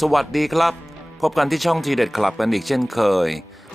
สวัสดีครับ พบกันที่ช่องทีเด็ดคลับกันอีกเช่นเคย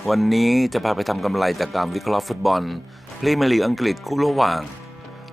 วันนี้จะพาไปทำกำไรจากการวิเคราะห์ฟุตบอลพรีเมียร์ลีกอังกฤษคู่ระหว่าง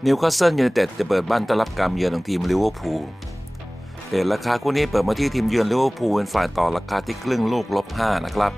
นิวคาสเซิลยูไนเต็ดจะเปิดบ้านต้อนรับการเยือนของทีมลิเวอร์พูลเรทราคาคู่นี้เปิดมาที่ทีมเยือนลิเวอร์พูลเป็นฝ่ายต่อราคาที่ครึ่งลูกลบ5นะครับ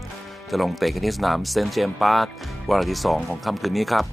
จะลงเตะกันที่สนามเซนต์เจมส์พาร์ควาระที่ 2 ของค่ำคืนนี้ครับ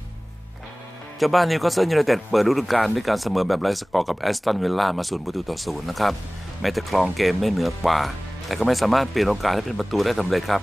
เจ้าบ้านนิวคาสเซิลยูไนเต็ดเปิดฤดูกาลด้วยการเสมอแบบไร้สกอร์กับแอสตันวิลล่ามาศูนย์ประตูต่อศูนย์นะครับ แม้จะครองเกมได้เหนือกว่า แต่ก็ไม่สามารถเปลี่ยนโอกาสให้เป็นประตูได้สำเร็จครับ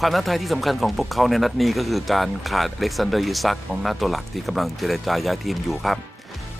ความท้าทายที่สำคัญของพวกเขาในนัดนี้ก็คือการขาดอเล็กซานเดอร์ยิซักของหน้าตัวหลักที่กำลังเจรจาย้ายทีมอยู่ครับ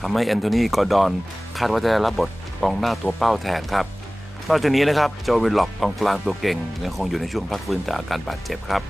ทำให้แอนโทนีกอร์ดอนคาดว่าจะได้รับบทกองหน้าตัวเป้าแทนครับ นอกจากนี้นะครับโจวิลล็อกกองกลางตัวเก่งยังคงอยู่ในช่วงพักฟื้นจากอาการบาดเจ็บครับ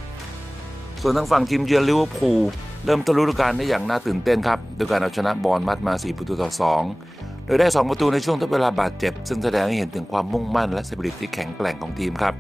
ส่วนทางฝั่งทีมเยือนลิเวอร์พูลเริ่มต้นฤดูกาลได้อย่างน่าตื่นเต้นครับโดยการเอาชนะบอลมัดมา 4 ประตูต่อ 2 ดยได้ 2 ประตูในช่วงทดเวลาบาดเจ็บ ซึ่งแสดงให้เห็นถึงความมุ่งมั่นและสปิริตที่แข็งแกร่งของทีมครับ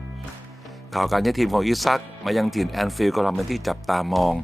ข่าวการย้ายทีมของอิซักมายังถิ่นแอนฟิลด์กำลังเป็นที่จับตามอง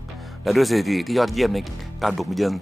และด้วยสถิติที่ยอดเยี่ยมในการบุกมาเยือน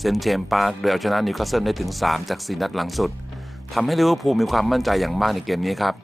เซนเจมส์พาร์คโดยเอาชนะนิวคาสเซิลได้ถึง 3 จาก 4 นัดหลังสุดทำให้ลิเวอร์พูลมีความมั่นใจอย่างมากในเกมนี้ครับ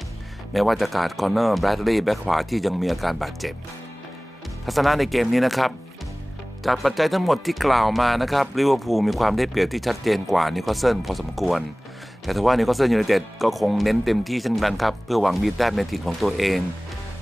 แม้ว่าจะขาดคอนเนอร์แบรดลีย์แบ็คขวาที่ยังมีอาการบาดเจ็บ ทัศนะในเกมนี้นะครับ จากปัจจัยทั้งหมดที่กล่าวมานะครับลิเวอร์พูลมีความได้เปรียบที่ชัดเจนกว่านิวคาสเซิลพอสมควร แต่ถ้าว่านิวคาสเซิลยูไนเต็ดก็คงเน้นเต็มที่เช่นกันครับ เพื่อหวังมีแต้มในถิ่นของตัวเอง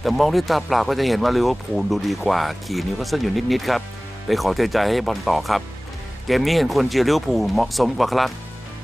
แต่มองด้วยตาเปล่าก็จะเห็นว่าลิเวอร์พูลดูดีกว่าขี่นิวคาสเซิลอยู่นิดๆครับเลยขอเทใจให้บอลต่อครับ เกมนี้เห็นคนเชียร์ลิเวอร์พูลเหมาะสมกว่าครับ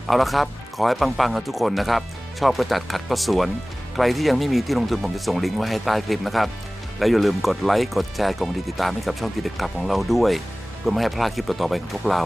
เอาละครับ ขอให้ปังๆกันทุกคนนะครับชอบประจัดขัดก็สวน ใครที่ยังไม่มีที่ลงทุนผมจะส่งลิงก์ไว้ให้ใต้คลิปนะครับ และอย่าลืมกดไลค์กดแชร์กดติดตามให้กับช่องทีเด็ดกลับของเราด้วย เพื่อไม่ให้พลาดคลิปต่อๆไปของพวกเรา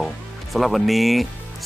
สำหรับวันนี้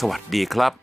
สวัสดีครับ